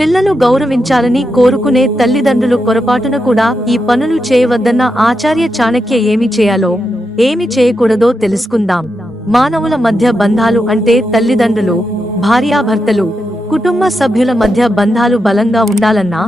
పిల్లలు గౌరవించాలని కోరుకునే తల్లిదండ్రులు పొరపాటున కూడా ఈ పనులు చేయవద్దన్న ఆచార్య చాణక్య ఏమి చేయాలో ఏమి చేయకూడదో తెలుసుకుందాం. మానవుల మధ్య బంధాలు అంటే తల్లిదండ్రులు భార్యాభర్తలు కుటుంబ సభ్యుల మధ్య బంధాలు బలంగా ఉండాలన్నా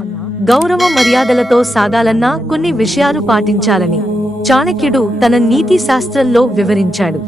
గౌరవ మర్యాదలతో సాగాలన్నా కొన్ని విషయాలు పాటించాలని చాణక్యుడు తన నీతి శాస్త్రంలో వివరించాడు.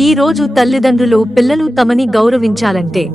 ఈ రోజు తల్లిదండ్రులు పిల్లలు తమని గౌరవించాలంటే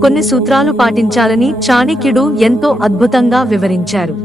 కొన్ని సూత్రాలు పాటించాలని చాణక్యుడు ఎంతో అద్భుతంగా వివరించారు.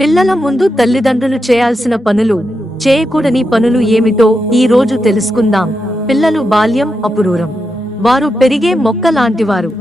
పిల్లల ముందు తల్లిదండ్రులు చేయాల్సిన పనులు చేయకూడని పనులు ఏమిటో ఈ రోజు తెలుసుకుందాం. పిల్లలు బాల్యం అపురూరం. వారు పెరిగే మొక్క లాంటివారు.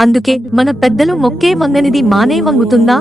అందుకే మన పెద్దలు మొక్కే వంగనిది మానే వంగుతుందా?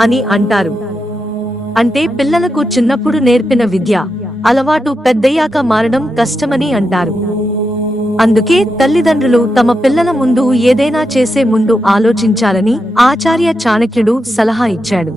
అని అంటారు. అంటే పిల్లలకు చిన్నప్పుడు నేర్పిన విద్య అలవాటు పెద్దయ్యాక మారడం కష్టమని అంటారు. అందుకే తల్లిదండ్రులు తమ పిల్లల ముందు ఏదైనా చేసే ముందు ఆలోచించాలని ఆచార్య చాణక్యుడు సలహా ఇచ్చాడు.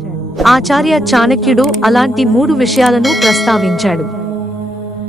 ఆచార్య చాణక్యుడు అలాంటి మూడు విషయాలను ప్రస్తావించాడు.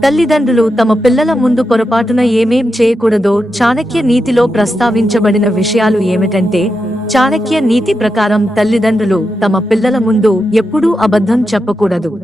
తల్లిదండ్రులు తమ పిల్లల ముందు పొరపాటున ఏమేం చేయకూడదో చాణక్య నీతిలో ప్రస్తావించబడిన విషయాలు ఏమిటంటే చాణక్య నీతి ప్రకారం తల్లిదండ్రులు తమ పిల్లల ముందు ఎప్పుడూ అబద్ధం చెప్పకూడదు.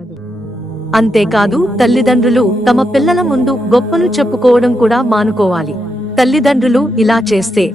అంతేకాదు తల్లిదండ్రులు తమ పిల్లల ముందు గొప్పలు చెప్పుకోవడం కూడా మానుకోవాలి. తల్లిదండ్రులు ఇలా చేస్తే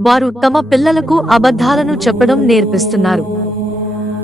వారు తమ పిల్లలకు అబద్ధాలను చెప్పడం నేర్పిస్తున్నారు.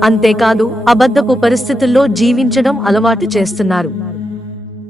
అంతేకాదు అబద్ధపు పరిస్థితుల్లో జీవించడం అలవాటు చేస్తున్నారు.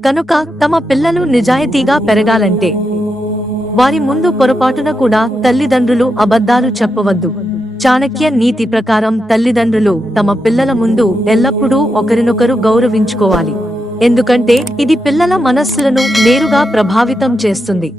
కనుక తమ పిల్లలు నిజాయితీగా పెరగాలంటే వారి ముందు పొరపాటున కూడా తల్లిదండ్రులు అబద్ధాలు చెప్పవద్దు. చాణక్య నీతి ప్రకారం తల్లిదండ్రులు తమ పిల్లల ముందు ఎల్లప్పుడూ ఒకరినొకరు గౌరవించుకోవాలి. ఎందుకంటే ఇది పిల్లల మనస్సులను నేరుగా ప్రభావితం చేస్తుంది.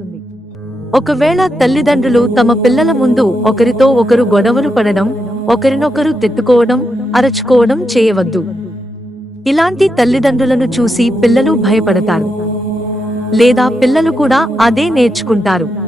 ఒకవేళ తల్లిదండ్రులు తమ పిల్లల ముందు ఒకరితో ఒకరు గొడవలు పడడం ఒకరినొకరు తిట్టుకోవడం అరచుకోవడం చేయవద్దు. ఇలాంటి తల్లిదండ్రులను చూసి పిల్లలు భయపడతారు. లేదా పిల్లలు కూడా అదే నేర్చుకుంటారు.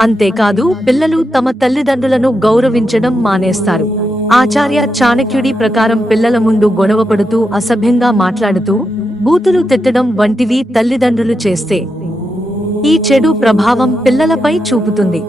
అంతేకాదు పిల్లలు తమ తల్లిదండ్రులను గౌరవించడం మానేస్తారు. ఆచార్య చాణక్యుడి ప్రకారం పిల్లల ముందు గొడవపడుతూ అసభ్యంగా మాట్లాడుతూ బూతులు తిట్టడం వంటివి తల్లిదండ్రులు చేస్తే ఈ చెడు ప్రభావం పిల్లలపై చూపుతుంది.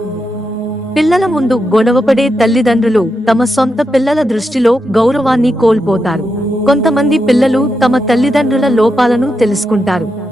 పిల్లల ముందు గొడవపడే తల్లిదండ్రులు తమ సొంత పిల్లల దృష్టిలో గౌరవాన్ని కోల్పోతారు. కొంతమంది పిల్లలు తమ తల్లిదండ్రుల లోపాలను తెలుసుకుంటారు.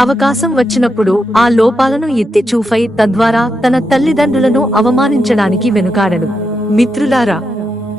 అవకాశం వచ్చినప్పుడు ఆ లోపాలను ఎత్తి చూఫై తద్వారా తన తల్లిదండ్రులను అవమానించడానికి వెనుకాడడు మిత్రులారా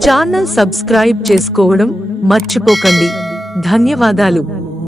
ఛానల్ సబ్స్క్రైబ్ చేసుకోవడం మర్చిపోకండి. ధన్యవాదాలు.